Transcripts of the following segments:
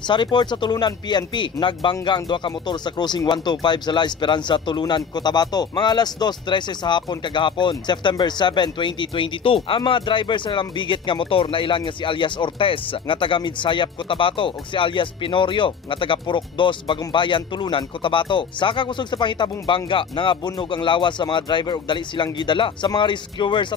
Sa report sa tulunan PNP, nagbangga ang duha ka motor sa crossing 125 sa La Esperanza, Tulunan, Cotabato. Mga alas 2.13 sa hapon kagahapon, September 7, 2022. Ang mga driver sa lambigit nga motor na ilan nga si alias Ortez, nga taga Midsayap, Cotabato, ug si alias Pinorio, nga taga Purok 2, Bagumbayan, Tulunan, Cotabato. Sa kakusog sa pangitabong bangga, nangabunog ang lawas sa mga driver ug dali silang gidala sa mga rescuer sa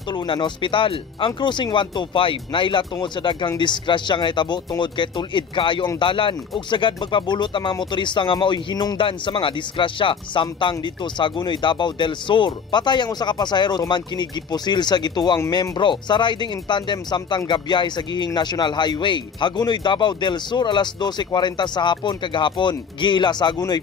Tulunan Hospital. Ang crossing 125 naila tungod sa daghang disgrasya nga itabo tungod kay tulid kaayo ang dalan ug sagad magpabulot ang mga motorista nga maoy hinungdan sa mga disgrasya samtang dito sa Gunoy Davao del Sur. Patay ang usa ka pasahero tuman kini gipusil sa gituang membro sa riding in tandem samtang gabiyahe sa gihing National Highway. Hagunoy Davao del Sur alas 12:40 sa hapon kagahapon. Giila sa Hagunoy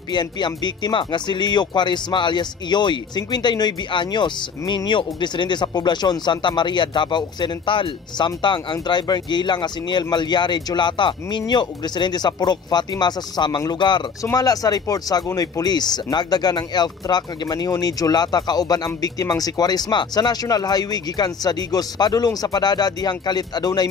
PNP ang biktima nga si Leo Quaresma alias Iyoy, 59 anyos, minyo ug residente sa poblasyon Santa Maria, Davao Occidental. Samtang ang driver giila nga si Niel Malyare Julata, minyo ug residente sa Purok Fatima sa susamang lugar. Sumala sa report sa Gunoy Police, nagdaga ng elf truck nga gimaniho ni Julata kauban ang biktimang si Quaresma sa National Highway gikan sa Digos padulong sa padada dihang kalit adunay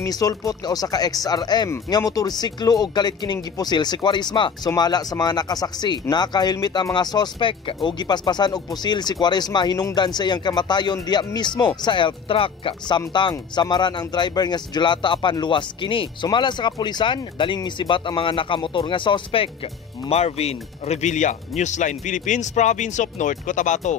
misulpot nga usa ka XRM nga motorsiklo ug kalit kining gipusil si Quaresma. Sumala sa mga nakasaksi, nakahilmit ang mga sospek ug gipaspasan og pusil si Quaresma hinungdan sa iyang kamatayon diya mismo sa elf truck. Samtang samaran ang driver nga si Julata apan luwas kini. Sumala sa kapulisan, daling misibat ang mga nakamotor nga sospek. Marvin Revilla, Newsline Philippines, Province of North Cotabato.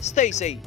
Stay safe.